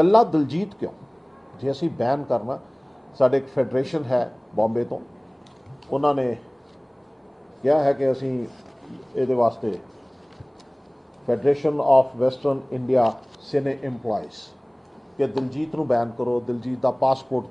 ਕੱਲਾ ਦਿਲਜੀਤ ਕਿਉਂ? ਜੇ ਅਸੀਂ ਬੈਨ ਕਰਨਾ, ਸਾਡੇ ਇੱਕ ਫੈਡਰੇਸ਼ਨ ਹੈ ਬੰਬੇ ਤੋਂ, ਉਹਨਾਂ ਨੇ ਕਿਹਾ ਹੈ ਕਿ ਅਸੀਂ ਇਹਦੇ ਵਾਸਤੇ federation of Western India cine EMPLOYEES ਕਿ ਦਿਲਜੀਤ ਨੂੰ ਬੈਨ ਕਰੋ, ਦਿਲਜੀਤ ਦਾ ਪਾਸਪੋਰਟ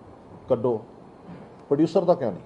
ਕੱਢੋ। ਪ੍ਰੋਡਿਊਸਰ ਦਾ ਕਿਉਂ ਨਹੀਂ?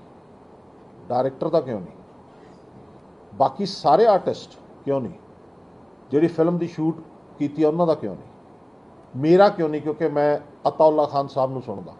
ਡਾਇਰੈਕਟਰ ਦਾ ਕਿਉਂ ਨਹੀਂ? ਬਾਕੀ ਸਾਰੇ ਆਰਟਿਸਟ ਕਿਉਂ ਨਹੀਂ? ਜਿਹੜੀ ਫਿਲਮ ਦੀ ਸ਼ੂਟ ਕੀਤੀ ਹੈ ਉਹਨਾਂ ਦਾ ਕਿਉਂ ਨਹੀਂ? ਮੇਰਾ ਕਿਉਂ ਨਹੀਂ? ਕਿਉਂਕਿ ਮੈਂ ਅਤਾਉਲਾ ਖਾਨ ਸਾਹਿਬ ਨੂੰ ਸੁਣਦਾ।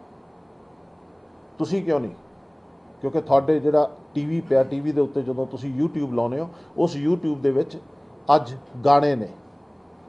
ਤੁਸੀਂ ਕਿਉਂ ਨਹੀਂ? ਕਿਉਂਕਿ ਤੁਹਾਡੇ ਜਿਹੜਾ ਟੀਵੀ ਪਿਆ ਟੀਵੀ ਦੇ ਉੱਤੇ ਜਦੋਂ ਤੁਸੀਂ YouTube ਲਾਉਂਦੇ ਹੋ, ਉਸ YouTube ਦੇ ਵਿੱਚ ਅੱਜ ਗਾਣੇ ਨੇ।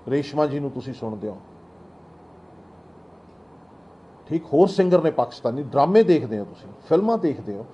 ਰੇਸ਼ਮਾ ਜੀ ਨੂੰ ਤੁਸੀਂ ਸੁਣਦੇ ਹੋ। ਠੀਕ? ਹੋਰ ਸਿੰਗਰ ਨੇ ਪਾਕਿਸਤਾਨੀ, ਡਰਾਮੇ ਦੇਖਦੇ ਹੋ ਤੁਸੀਂ, ਫਿਲਮਾਂ ਦੇਖਦੇ ਹੋ।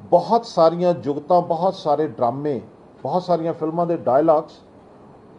ਬਹੁਤ ਸਾਰੀਆਂ ਜੁਗਤਾਂ, ਬਹੁਤ ਸਾਰੇ ਡਰਾਮੇ, ਬਹੁਤ ਸਾਰੀਆਂ ਫਿਲਮਾਂ ਦੇ ਡਾਇਲੌਗਸ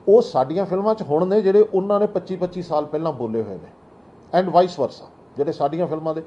ਉਹ ਸਾਡੀਆਂ ਫਿਲਮਾਂ 'ਚ ਹੁਣ ਨੇ ਜਿਹੜੇ ਉਹਨਾਂ ਨੇ 25 25 ਸਾਲ ਪਹਿਲਾਂ ਬੋਲੇ ਹੋਏ ਨੇ। ਐਂਡ ਵਾਈਸ ਵਰਸਾ ਜਿਹੜੇ ਸਾਡੀਆਂ ਫਿਲਮਾਂ ਦੇ,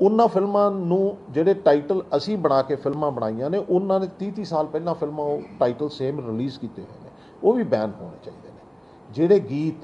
ਉਹਨਾਂ ਫਿਲਮਾਂ ਨੂੰ ਜਿਹੜੇ ਟਾਈਟਲ ਅਸੀਂ ਬਣਾ ਕੇ ਫਿਲਮਾਂ ਬਣਾਈਆਂ ਨੇ, ਉਹਨਾਂ ਨੇ 30 30 ਸਾਲ ਪਹਿਲਾਂ ਫਿਲਮਾਂ ਉਹ ਟਾਈਟਲ ਸੇਮ ਰਿਲੀਜ਼ ਕੀਤੇ ਹੋਏ ਨੇ। ਉਹ ਵੀ ਬੈਨ ਹੋਣੇ ਚਾਹੀਦੇ ਨੇ। ਜਿਹੜੇ ਗੀਤ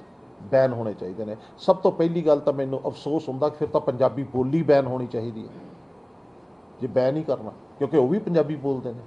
ਬੈਨ ਹੋਣੇ ਚਾਹੀਦੇ ਨੇ। ਸਭ ਤੋਂ ਪਹਿਲੀ ਗੱਲ ਤਾਂ ਮੈਨੂੰ ਅਫਸੋਸ ਹੁੰਦਾ ਕਿ ਫਿਰ ਤਾਂ ਪੰਜਾਬੀ ਬੋਲੀ ਬੈਨ ਹੋਣੀ ਚਾਹੀਦੀ ਹੈ। ਜੇ ਬੈਨ ਹੀ ਕਰਨਾ, ਕਿਉਂਕਿ ਉਹ ਵੀ ਪੰਜਾਬੀ ਬੋਲਦੇ ਨੇ।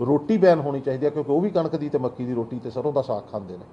ਰੋਟੀ ਬੈਨ ਹੋਣੀ ਚਾਹੀਦੀ ਹੈ ਕਿਉਂਕਿ ਉਹ ਵੀ ਕਣਕ ਦੀ ਤੇ ਮੱਕੀ ਦੀ ਰੋਟੀ ਤੇ ਸਰੋਂ ਦਾ ਸਾਗ ਖਾਂਦੇ ਨੇ।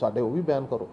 ਸਾਡੇ ਉਹ ਵੀ ਬੈਨ ਕਰੋ।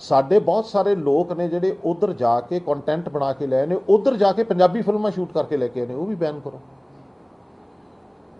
ਸਾਡੇ ਬਹੁਤ ਸਾਰੇ ਲੋਕ ਨੇ ਜਿਹੜੇ ਉਧਰ ਜਾ ਕੇ ਕੰਟੈਂਟ ਬਣਾ ਕੇ ਲਏ ਨੇ, ਉਧਰ ਜਾ ਕੇ ਪੰਜਾਬੀ ਫਿਲਮਾਂ ਸ਼ੂਟ ਕਰਕੇ ਲੈ ਕੇ ਆਏ ਨੇ, ਉਹ ਵੀ ਬੈਨ ਕਰੋ।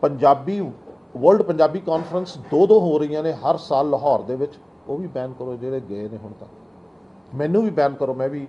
ਪੰਜਾਬੀ ਵਰਲਡ ਪੰਜਾਬੀ ਕਾਨਫਰੰਸ ਦੋ ਦੋ ਹੋ ਰਹੀਆਂ ਨੇ ਹਰ ਸਾਲ ਲਾਹੌਰ ਦੇ ਵਿੱਚ, ਉਹ ਵੀ ਬੈਨ ਕਰੋ, ਜਿਹੜੇ ਗਏ ਨੇ ਹੁਣ ਤੱਕ। ਮੈਨੂੰ ਵੀ ਬੈਨ ਕਰੋ, ਮੈਂ ਵੀ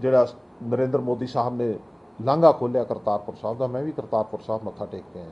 ਜਿਹੜਾ ਨਰਿੰਦਰ ਮੋਦੀ ਸਾਹਿਬ ਨੇ ਲਾਂਘਾ ਖੋਲਿਆ ਕਰਤਾਰਪੁਰ ਸਾਹਿਬ ਦਾ, ਮੈਂ ਵੀ ਕਰਤਾਰਪੁਰ ਸਾਹਿਬ ਮੱਥਾ ਟੇਕ ਕੇ ਆਇਆ।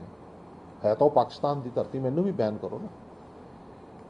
ਹੈ ਤਾਂ ਉਹ ਪਾਕਿਸਤਾਨ ਦੀ ਧਰਤੀ, ਮੈਨੂੰ ਵੀ ਬੈਨ ਕਰੋ ਨਾ।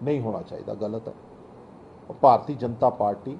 ਨਹੀਂ ਹੋਣਾ ਚਾਹੀਦਾ, ਗਲਤ। ਹੈ ਭਾਰਤੀ ਜਨਤਾ ਪਾਰਟੀ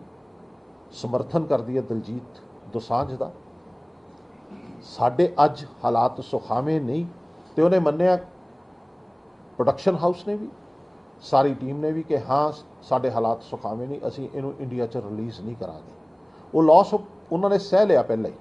ਸਮਰਥਨ ਕਰਦੀ ਹੈ ਦਲਜੀਤ ਦੋਸਾਂਝ ਦਾ। ਸਾਡੇ ਅੱਜ ਹਾਲਾਤ ਸੁਖਾਵੇਂ ਨਹੀਂ, ਤੇ ਉਹਨੇ ਮੰਨਿਆ ਪ੍ਰੋਡਕਸ਼ਨ ਹਾਊਸ ਨੇ ਵੀ, ਸਾਰੀ ਟੀਮ ਨੇ ਵੀ ਕਿ ਹਾਂ, ਸਾਡੇ ਹਾਲਾਤ ਸੁਖਾਵੇਂ ਨਹੀਂ, ਅਸੀਂ ਇਹਨੂੰ ਇੰਡੀਆ 'ਚ ਰਿਲੀਜ਼ ਨਹੀਂ ਕਰਾਂਗੇ। ਉਹ ਲਾਸ ਉਹਨਾਂ ਨੇ ਸਹਿ ਲਿਆ ਪਹਿਲਾਂ ਹੀ।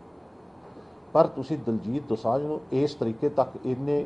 ਪਰ ਤੁਸੀਂ ਦਲਜੀਤ ਦੋਸਾਂਝ ਨੂੰ ਇਸ ਤਰੀਕੇ ਤੱਕ ਇੰਨੇ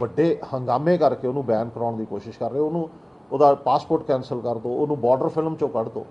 ਵੱਡੇ ਹੰਗਾਮੇ ਕਰਕੇ ਉਹਨੂੰ ਬੈਨ ਕਰਾਉਣ ਦੀ ਕੋਸ਼ਿਸ਼ ਕਰ ਰਹੇ ਹੋ, ਉਹਨੂੰ ਉਹਦਾ ਪਾਸਪੋਰਟ ਕੈਨਸਲ ਕਰ ਦਿਓ, ਉਹਨੂੰ ਬਾਰਡਰ ਫਿਲਮ ਚੋਂ ਕੱਢ ਦਿਓ,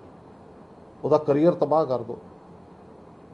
ਉਹਦਾ ਕੈਰੀਅਰ ਤਬਾਹ ਕਰ ਦਿਓ,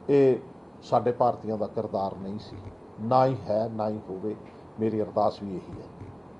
ਇਹ ਸਾਡੇ ਭਾਰਤੀਆਂ ਦਾ ਕਿਰਦਾਰ ਨਹੀਂ ਸੀ। ਨਾ ਹੀ ਹੈ, ਨਾ ਹੀ ਹੋਵੇ, ਮੇਰੀ ਅਰਦਾਸ ਵੀ ਇਹੀ ਹੈ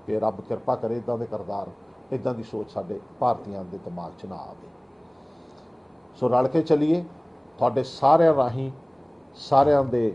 ਕਿ ਰੱਬ ਕਿਰਪਾ ਕਰੇ ਇਦਾਂ ਦੇ ਕਿਰਦਾਰ, ਇਦਾਂ ਦੀ ਸੋਚ ਸਾਡੇ ਭਾਰਤੀਆਂ ਦੇ ਦਿਮਾਗ 'ਚ ਨਾ ਆਵੇ। ਸੋ ਰਲ ਕੇ ਚੱਲੀਏ, ਤੁਹਾਡੇ ਸਾਰਿਆਂ ਰਾਹੀਂ ਸਾਰਿਆਂ ਦੇ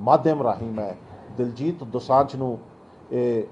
ਮਾਧਿਅਮ ਰਾਹੀਂ ਮੈਂ ਦਿਲਜੀਤ ਦੋਸਾਂਝ ਨੂੰ ਇਹ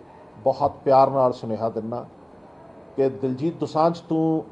ਬਹੁਤ ਪਿਆਰ ਨਾਲ ਸੁਨੇਹਾ ਦਿੰਦਾ ਕਿ ਦਿਲਜੀਤ ਦੋਸਾਂਝ, ਤੂੰ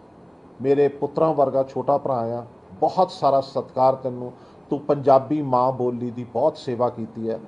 ਮੇਰੇ ਪੁੱਤਰਾਂ ਵਰਗਾ ਛੋਟਾ ਭਰਾ ਆ, ਬਹੁਤ ਸਾਰਾ ਸਤਿਕਾਰ ਤੈਨੂੰ, ਤੂੰ ਪੰਜਾਬੀ ਮਾਂ ਬੋਲੀ ਦੀ ਬਹੁਤ ਸੇਵਾ ਕੀਤੀ ਹੈ।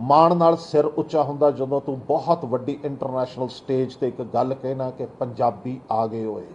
ਮਾਣ ਨਾਲ ਸਿਰ ਉੱਚਾ ਹੁੰਦਾ ਜਦੋਂ ਤੂੰ ਬਹੁਤ ਵੱਡੀ ਇੰਟਰਨੈਸ਼ਨਲ ਸਟੇਜ ਤੇ ਇੱਕ ਗੱਲ ਕਹਿਣਾ ਕਿ ਪੰਜਾਬੀ ਆ ਗਏ ਹੋਏ।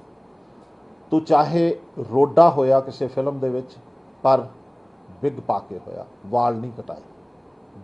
ਤੂੰ ਚਾਹੇ ਰੋਡਾ ਹੋਇਆ ਕਿਸੇ ਫਿਲਮ ਦੇ ਵਿੱਚ, ਪਰ ਬਿੱਗ ਪਾ ਕੇ ਹੋਇਆ, ਵਾਲ ਨਹੀਂ ਕਟਾਏ।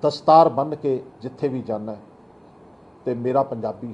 ਦਸਤਾਰ ਬੰਨ ਕੇ ਜਿੱਥੇ ਵੀ ਜਾਣਾ ਹੈ, ਤੇ ਮੇਰਾ ਪੰਜਾਬੀ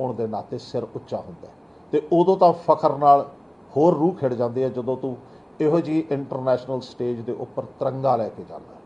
ਹੋਣ ਦੇ ਨਾਤੇ ਸਿਰ ਉੱਚਾ ਹੁੰਦਾ ਹੈ। ਤੇ ਉਦੋਂ ਤਾਂ ਫਖਰ ਨਾਲ ਹੋਰ ਰੂਹ ਖਿੜ ਜਾਂਦੀ ਹੈ ਜਦੋਂ ਤੂੰ ਇਹੋ ਜੀ ਇੰਟਰਨੈਸ਼ਨਲ ਸਟੇਜ ਦੇ ਉੱਪਰ ਤਿਰੰਗਾ ਲੈ ਕੇ ਜਾਂਦਾ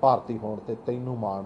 ਭਾਰਤੀ ਹੋਣ ਤੇ ਤੈਨੂੰ ਮਾਣ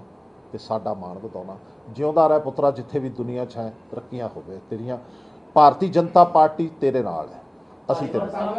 ਤੇ ਸਾਡਾ ਮਾਣ ਵਧਾਉਣਾ। ਜਿਉਂਦਾ ਰਹਿ ਪੁੱਤਰਾ, ਜਿੱਥੇ ਵੀ ਦੁਨੀਆ 'ਚ ਹੈ, ਤਰੱਕੀਆਂ ਹੋਵੇ ਤੇਰੀਆਂ। ਭਾਰਤੀ ਜਨਤਾ ਪਾਰਟੀ ਤੇਰੇ ਨਾਲ ਹੈ। ਅਸੀਂ ਤੇਰੇ ਨਾਲ।